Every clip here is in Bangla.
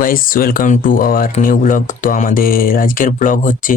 Guys welcome to our new vlog তো আমাদের আজকের ব্লগ হচ্ছে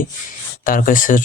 তারকেশ্বর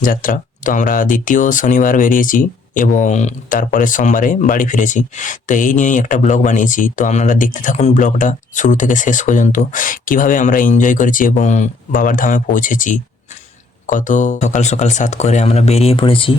যাত্রা। তো আমরা দ্বিতীয় শনিবার বেরিয়েছি এবং তারপরে সোমবারে বাড়ি ফিরেছি। তো এই নিয়েই একটা ব্লগ বানিয়েছি। তো আপনারা দেখতে থাকুন ব্লগটা শুরু থেকে শেষ পর্যন্ত। কীভাবে আমরা এনজয় করেছি এবং বাবার ধামে পৌঁছেছি। কত সকাল সকাল সাত করে আমরা বেরিয়ে পড়েছি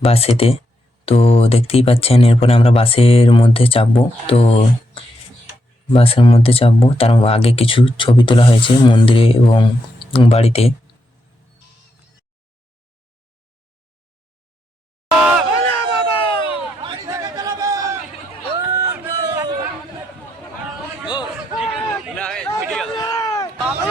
বাসেতে। তো দেখতেই পাচ্ছেন, এরপরে আমরা বাসের মধ্যে চাপবো। তো বাসের মধ্যে চাপবো। তার আগে কিছু ছবি তোলা হয়েছে মন্দিরে এবং বাড়িতে।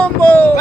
¡Bombo!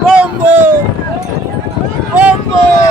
¡Bombo! ¡Bombo! ¡Bombo!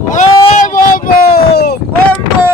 ¡Bombo! ¡Bombo!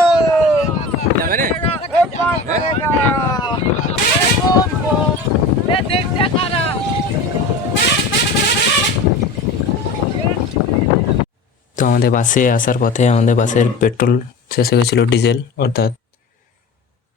তো আমাদের বাসে আসার পথে আমাদের বাসের পেট্রোল শেষ হয়ে গেছিল, ডিজেল অর্থাৎ।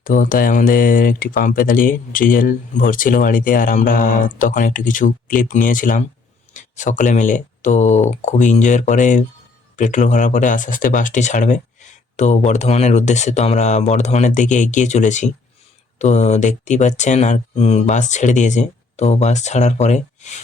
তো তাই আমাদের একটি পাম্পে দাঁড়িয়ে ডিজেল ভরছিল বাড়িতে আর আমরা তখন একটু কিছু ক্লিপ নিয়েছিলাম সকলে মিলে। তো খুবই এনজয়ের পরে পেট্রোল ভরার পরে আস্তে আস্তে বাসটি ছাড়বে। তো বর্ধমানের উদ্দেশ্যে তো আমরা বর্ধমানের দিকে এগিয়ে চলেছি। তো দেখতেই পাচ্ছেন আর বাস ছেড়ে দিয়েছে। তো বাস ছাড়ার পরে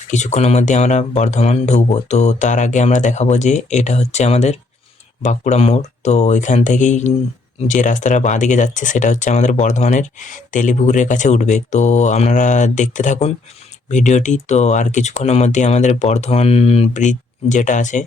কিছুক্ষণের মধ্যে আমরা বর্ধমান ঢুকবো। তো তার আগে আমরা দেখাবো যে এটা হচ্ছে আমাদের বাঁকুড়া মোড়। তো এখান থেকেই যে রাস্তাটা বাঁ দিকে যাচ্ছে সেটা হচ্ছে আমাদের বর্ধমানের তেলিপুকুরের কাছে উঠবে। তো আপনারা দেখতে থাকুন ভিডিওটি। তো আর কিছুক্ষণের মধ্যে আমাদের বর্ধমান ব্রিজ যেটা আছে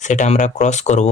সেটা আমরা ক্রস করব।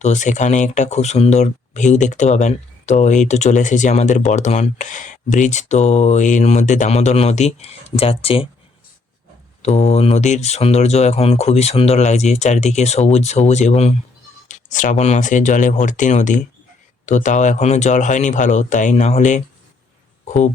তো সেখানে একটা খুব সুন্দর ভিউ দেখতে পাবেন। তো এই তো চলে এসেছি আমাদের বর্ধমান ব্রিজ তো এর মধ্যে দামোদর নদী যাচ্ছে। তো নদীর সৌন্দর্য এখন খুবই সুন্দর লাগছে, চারিদিকে সবুজ সবুজ এবং শ্রাবণ মাসে জলে ভর্তি নদী। তো তাও এখনও জল হয়নি ভালো, তাই না হলে খুব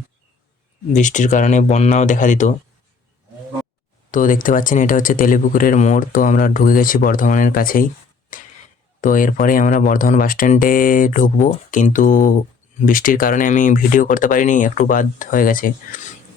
বৃষ্টির কারণে বন্যাও দেখা দিত। তো দেখতে পাচ্ছেন এটা হচ্ছে তেলিপুকুরের মোড়, তো আমরা ঢুকে গেছি বর্ধমানের কাছেই। তো এরপরে আমরা বর্ধমান বাস স্ট্যান্ডে ঢুকবো কিন্তু বৃষ্টির কারণে আমি ভিডিও করতে পারিনি একটু বাদ হয়ে গেছে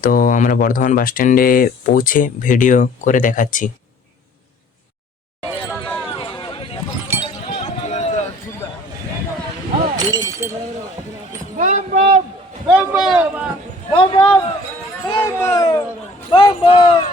তো আমরা বর্ধমান বাস স্ট্যান্ডে পৌঁছে ভিডিও করে দেখাচ্ছি বম বম বম বম বম বম বম বম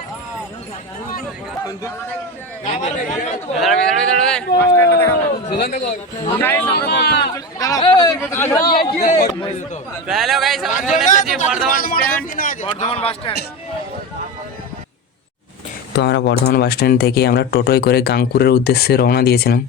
তো আমরা বর্ধমান বাস স্ট্যান্ড থেকে আমরা টোটোয় করে গাংপুরের উদ্দেশ্যে রওনা দিয়েছিলাম।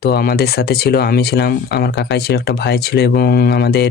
তো আমাদের সাথে ছিল, আমি ছিলাম, আমার কাকাই ছিল, একটা ভাই ছিল এবং আমাদের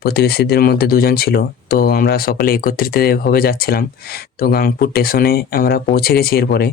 প্রতিবেশীদের মধ্যে দুজন ছিল। তো আমরা সকলে একত্রিতভাবে যাচ্ছিলাম। তো গাংপুর স্টেশনে আমরা পৌঁছে গেছি এরপরে।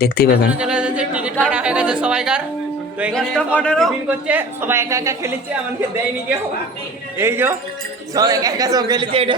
দেখতেই পাবেন। সবাইকার। তো এখানে টিফিন করছে সবাই একা একা খেলেছে আমাকে দেয়নি কেউ। এই যে সব একা একা সব খেলেছে এটা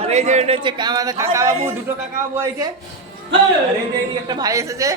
আর এই যে এটা হচ্ছে আমাদের কাকা বাবু দুটো কাকা বাবু আছে আর এই যে একটা ভাই এসেছে।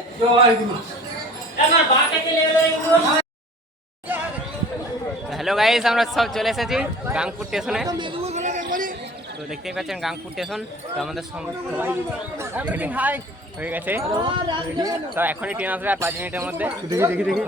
হ্যালো গাইস আমরা সব চলে এসেছি গাংপুর স্টেশনে তো দেখতেই পাচ্ছেন গাংপুর স্টেশন তো আমাদের সবাই হয়ে গেছে। তো এখনই ট্রেন আসবে আর পাঁচ মিনিটের মধ্যে। দেখি দেখি দেখি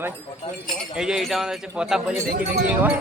এই যে এইটা আমাদের হচ্ছে প্রতাপ বলে দেখি দেখি একবার।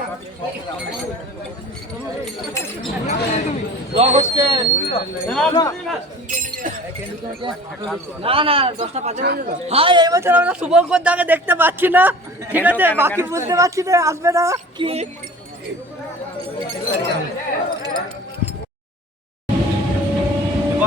শুভঙ্কর দাকে দেখতে পাচ্ছি না। ঠিক আছে বাকি বুঝতে পারছি না আসবে না কি?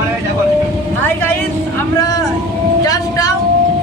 হাই গাইস আমরা জাস্ট নাও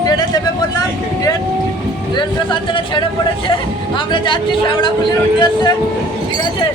ট্রেনে চেপে পড়লাম। ট্রেন রেল স্টেশন থেকে ছেড়ে পড়েছে। আমরা যাচ্ছি শ্যামড়াপুলির উদ্দেশ্যে। ঠিক আছে?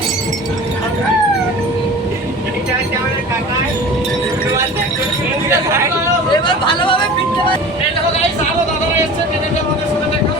এবার ভালোভাবে ফিরতে পারছি এই দেখো গাইস আলো দাদারা এসছে ট্রেনের মধ্যে সাথে দেখো।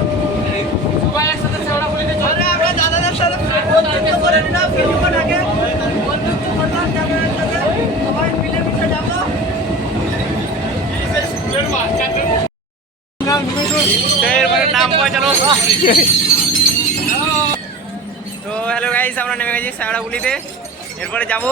সবাই একসাথে ছেড়া পড়ে আমরা দাদাদের সাথে তো হ্যালো গাইস আমরা নেমে গেছি শ্যাওড়াগুলিতে এরপরে যাব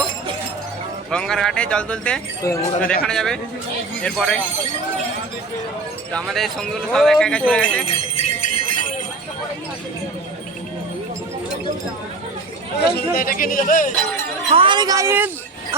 গঙ্গার ঘাটে জল তুলতে। তো দেখানো যাবে এরপরে। তো আমাদের সঙ্গীগুলো সব একা একা চলে গেছে।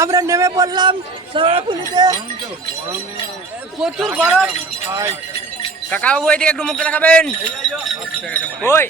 আমরা নেমে পড়লাম শেওড়াফুলিতে প্রচুর গরম। কাকা বাবু এদিকে একটু মুখটা দেখাবেন। ওই।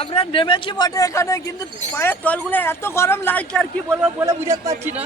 আমরা নেমেছি বটে এখানে কিন্তু পায়ের তলগুলো এত গরম লাগছে আর কি বলব বলে বুঝাতে পারছি না।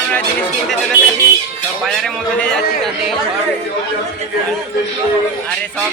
আমরা জিনিস কিনতে চলে সব বাজারের মধ্যে দিয়ে যাচ্ছি আরে সব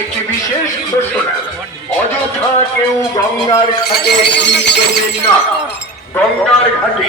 একটি বিশেষ ঘোষণা, অযথা কেউ গঙ্গার ঘাটে করবেন না। গঙ্গার ঘাটে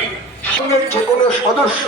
সঙ্গের যে কোনো সদস্য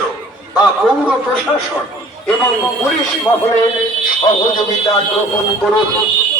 বা পৌর প্রশাসন এবং পুলিশ মহলের সহযোগিতা গ্রহণ করুন।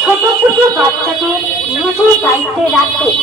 ছোট ছোট বাচ্চাদের নিজের দায়িত্বে রাখবেন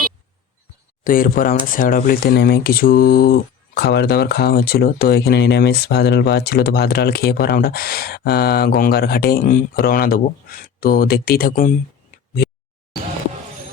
তো এরপর আমরা শ্যাওড়াপুলিতে নেমে কিছু খাবার দাবার খাওয়া হচ্ছিল। তো এখানে নিরামিষ ভাত ডাল পাওয়া ছিল তো ভাত ডাল খেয়ে পর আমরা গঙ্গার ঘাটে রওনা দেবো। তো দেখতেই থাকুন।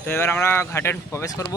তো এবার আমরা ঘাটে প্রবেশ করব।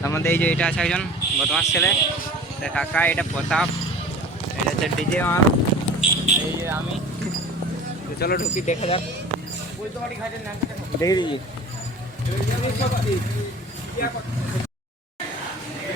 তার মধ্যে এই যে এটা আছে একজন বদমাস ছেলে। কাকা এটা প্রতাপ এটা হচ্ছে ডিজে মাল এই যে আমি। তো চলো ঢুকি দেখা যাক।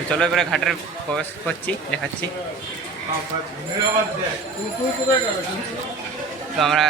চলো এবারে ঘাটের প্রবেশ করছি, দেখাচ্ছি। তো আমরা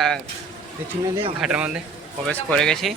ঘাটের মধ্যে প্রবেশ করে গেছি।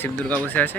শিব দুর্গা বসে আছে।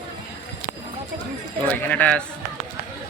তো এখানে একটা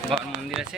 বাবার মন্দির আছে।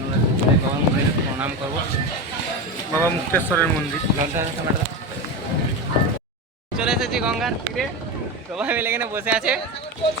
আমরা বাবার মন্দিরে প্রণাম করব। বাবা মুক্তেশ্বরের মন্দির। চলে এসেছি গঙ্গার তীরে। সবাই মিলে এখানে বসে আছে।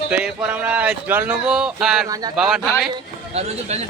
তো এরপর আমরা জল নেব আর বাবার ধামে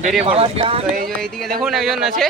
বেরিয়ে পড়ব। তো এই যে এইদিকে দেখুন একজন আছে।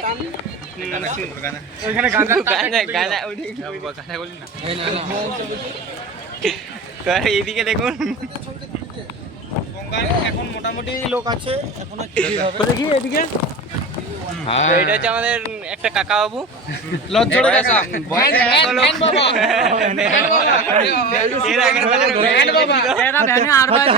তো এইদিকে দেখুন। এখন মোটামুটি লোক আছে এখন দেখি এদিকে এটা হচ্ছে আমাদের একটা কাকা বাবু লজ্জরে কাকা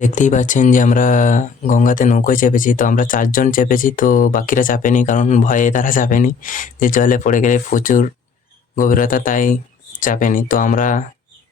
দেখতেই পাচ্ছেন যে আমরা গঙ্গাতে নৌকোয় চেপেছি তো আমরা চারজন চেপেছি তো বাকিরা চাপেনি কারণ ভয়ে তারা চাপেনি যে জলে পড়ে গেলে প্রচুর গভীরতা তাই চাপেনি তো আমরা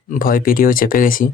ভয় পেরিয়েও চেপে গেছি।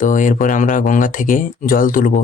তো এরপরে আমরা গঙ্গা থেকে জল তুলবো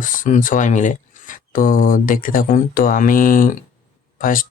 সবাই মিলে। তো দেখতে থাকুন, তো আমি ফার্স্ট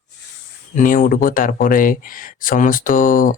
নিয়ে উঠবো, তারপরে সমস্ত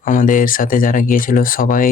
আমাদের সাথে যারা গিয়েছিল সবাই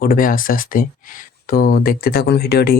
উঠবে আস্তে আস্তে। তো দেখতে থাকুন ভিডিওটি।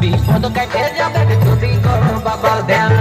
বিপদ কেটে যাবে যদি করো বাবা ধ্যান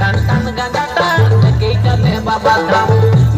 টান টান গাঁজা টান কেই চলে বাবা ধাম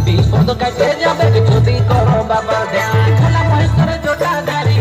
বিপদ পদ কাটে যাবে যদি করো বাবা ধ্যান ভোলা মহেশ্বর জোটা দাঁড়ি।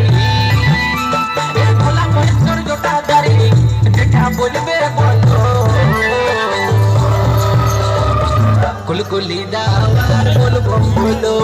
ভোলা মহেশ্বর জোটা দাঁড়ি। যেটা বলবে বলো। কুলকুলি দাওয়ার বল বম বলো।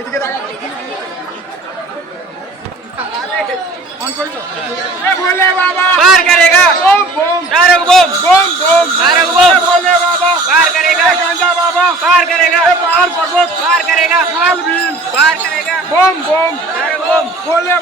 এইদিকে তাকা অন করেছো এ বলে বাবা पार करेगा বম বম नारक बम বম বম नारक बम पार करेगा पार करेगा पार करेगा काल भीम पार करेगा बम बम हरे बोम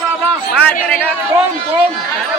बाबा पार करेगा बम बम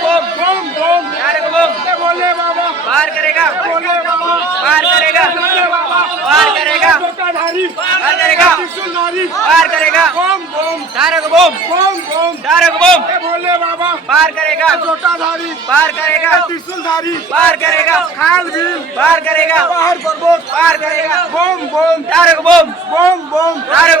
बम बम बम बम बोले बाबा पार करेगा बोले बाबा पार करेगा बोले बाबा पार करेगा धारी पार करेगा धारी पार करेगा बम बम धारक बम बम बम धारक बम बोले बाबा पार करेगा छोटा धारी पार करेगा त्रिशूलधारी पार करेगा खाल भी पार करेगा पहाड़ पर्वत पार करेगा बम বোম তারক বম। বোম বোম। তারক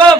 বোম।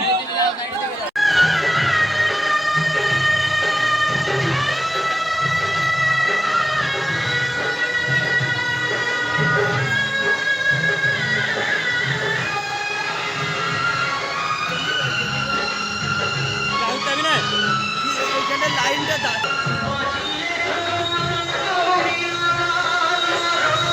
লাইনটা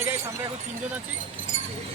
এখন তিনজন আছি।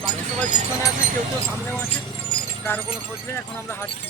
বাকি সবাই পিছনে আছে, কেউ কেউ সামনেও আছে। কারও কোনো খোঁজ নেই, এখন আমরা হাঁটছি।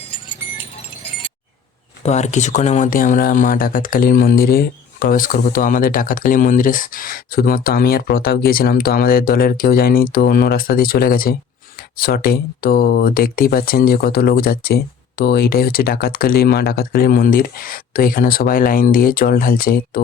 তো আর কিছুক্ষণের মধ্যে আমরা মা ডাকাতকালীর মন্দিরে প্রবেশ করব। তো আমাদের ডাকাতকালী মন্দিরে শুধুমাত্র আমি আর প্রতাপ গিয়েছিলাম। তো আমাদের দলের কেউ যায়নি, তো অন্য রাস্তা দিয়ে চলে গেছে। শটে, তো দেখতেই পাচ্ছেন যে কত লোক যাচ্ছে। তো এইটাই হচ্ছে ডাকাতকালী মা ডাকাতকালীর মন্দির। তো এখানে সবাই লাইন দিয়ে জল ঢালছে। তো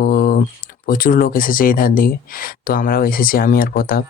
প্রচুর লোক এসেছে এই ধার দিকে। তো আমরাও এসেছি, আমি আর প্রতাপ।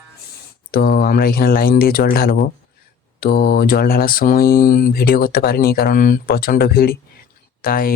তো আমরা এখানে লাইন দিয়ে জল ঢালবো। তো জল ঢালার সময় ভিডিও করতে পারিনি কারণ প্রচণ্ড ভিড়। তাই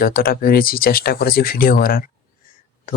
যতটা পেরেছি চেষ্টা করেছি ভিডিও করার। তো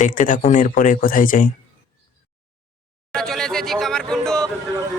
দেখতে থাকুন এরপরে কোথায় যাই। চলে এসেছি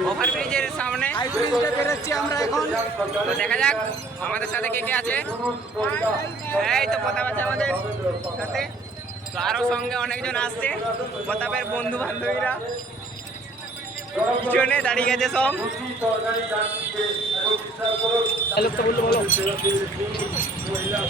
ওভারব্রিজের সামনে বেরোচ্ছি আমরা এখন তো দেখা যাক আমাদের সাথে কে কে আছে। এই তো প্রতাপ আছে আমাদের সাথে। তো আরও সঙ্গে অনেকজন আসছে প্রতাপের বন্ধু বান্ধবীরা। পিছনে দাঁড়িয়ে গেছে সব। লোকটা বলল বলো।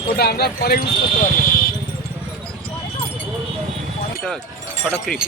ওটা আমরা পরে ইউজ করতে পারব। ফটো ক্লিপ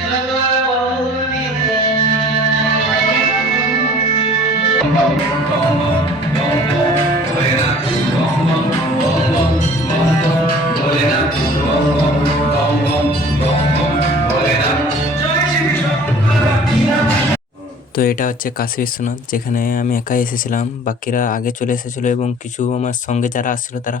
তো এটা হচ্ছে কাশী বিশ্বনাথ, যেখানে আমি একাই এসেছিলাম। বাকিরা আগে চলে এসেছিল এবং কিছু আমার সঙ্গে যারা আসছিল তারা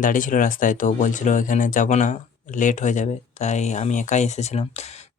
দাঁড়িয়ে ছিল রাস্তায়। তো বলছিল, এখানে যাব না লেট হয়ে যাবে। তাই আমি একাই এসেছিলাম।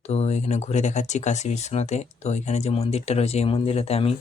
তো এখানে ঘুরে দেখাচ্ছি কাশী বিশ্বনাথে। তো এখানে যে মন্দিরটা রয়েছে, এই মন্দিরেতে আমি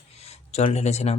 জল ঢেলেছিলাম।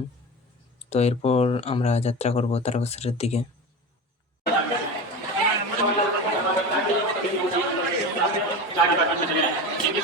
তো এরপর আমরা যাত্রা করব তারকেশ্বরের দিকে।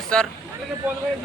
তারকেশ্বর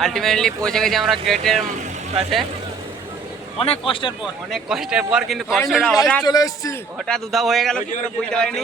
আলটিমেটলি পৌঁছে গেছি আমরা গেটের কাছে। অনেক কষ্টের পর। অনেক কষ্টের পর কিন্তু কষ্টটা হঠাৎ চলে এসেছি। হঠাৎ উধাও হয়ে গেল কি করে বুঝতে পারিনি।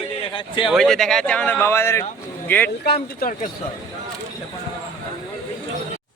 ওই যে দেখা যাচ্ছে আমাদের। বাবাদের গেট ওয়েলকাম টু তারকেশ্বর।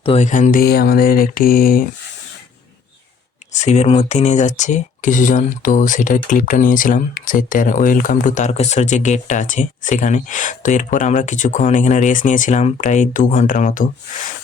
তো এখান দিয়ে আমাদের একটি শিবের মূর্তি নিয়ে যাচ্ছে। কিছুজন, তো সেটার ক্লিপটা নিয়েছিলাম। সেই তেরো ওয়েলকাম টু তারকেশ্বর যে গেটটা আছে সেখানে। তো এরপর আমরা কিছুক্ষণ এখানে রেস্ট নিয়েছিলাম, প্রায় দু ঘণ্টার মতো।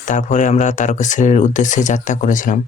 তারপরে আমরা তারকেশ্বরের উদ্দেশ্যে যাত্রা করেছিলাম।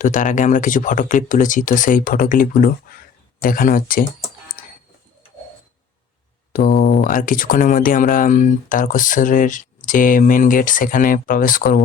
তো তার আগে আমরা কিছু ফটো ক্লিপ তুলেছি, তো সেই ফটো ক্লিপগুলো দেখানো হচ্ছে। তো আর কিছুক্ষণের মধ্যে আমরা তারকেশ্বরের যে মেন গেট সেখানে প্রবেশ করব।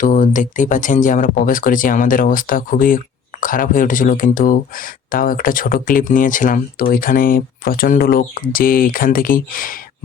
তো দেখতেই পাচ্ছেন যে আমরা প্রবেশ করেছি। আমাদের অবস্থা খুবই খারাপ হয়ে উঠেছিল, কিন্তু তাও একটা ছোট ক্লিপ নিয়েছিলাম। তো এখানে প্রচণ্ড লোক যে এখান থেকেই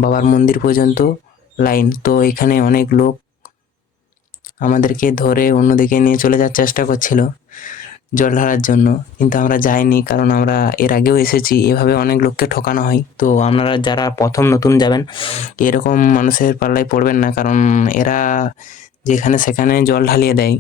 বাবার মন্দির পর্যন্ত লাইন তো এখানে অনেক লোক আমাদেরকে ধরে অন্যদিকে নিয়ে চলে যাওয়ার চেষ্টা করছিল জল ঢালার জন্য, কিন্তু আমরা যাইনি কারণ আমরা এর আগেও এসেছি, এভাবে অনেক লোককে ঠকানো হয়। তো আপনারা যারা প্রথম নতুন যাবেন, এরকম মানুষের পাল্লায় পড়বেন না কারণ এরা যেখানে সেখানে জল ঢালিয়ে দেয়।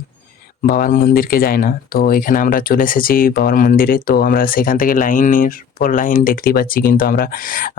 বাবার মন্দিরকে যায় না। তো এখানে আমরা চলে এসেছি বাবার মন্দিরে। তো আমরা সেখান থেকে লাইনের পর লাইন দেখতেই পাচ্ছি কিন্তু আমরা,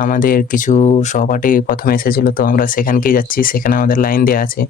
আমাদের কিছু সহপাঠী প্রথমে এসেছিল, তো আমরা সেখানকেই যাচ্ছি, সেখানে আমাদের লাইন দেওয়া আছে।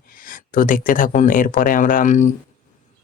তো দেখতে থাকুন, এরপরে আমরা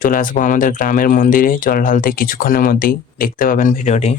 চলে আসব আমাদের গ্রামের মন্দিরে জল ঢালতে কিছুক্ষণের মধ্যেই। দেখতে পাবেন ভিডিওটি।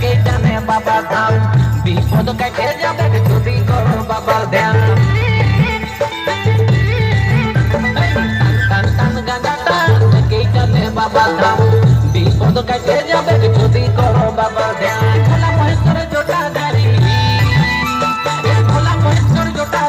কেটনে বাবা ধাম বিপদ কেটে যাবে যদি করো বাবা ধ্যান বাবা ধাম বিপদ কেটে যাবে যদি করো বাবা ধ্যান ভোলা মহেশ্বর জোটা দাঁড়ি ভোলা মহেশ্বর জোটা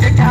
যেটা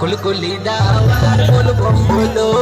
কুলকুলি দাওয়ার বলব বলো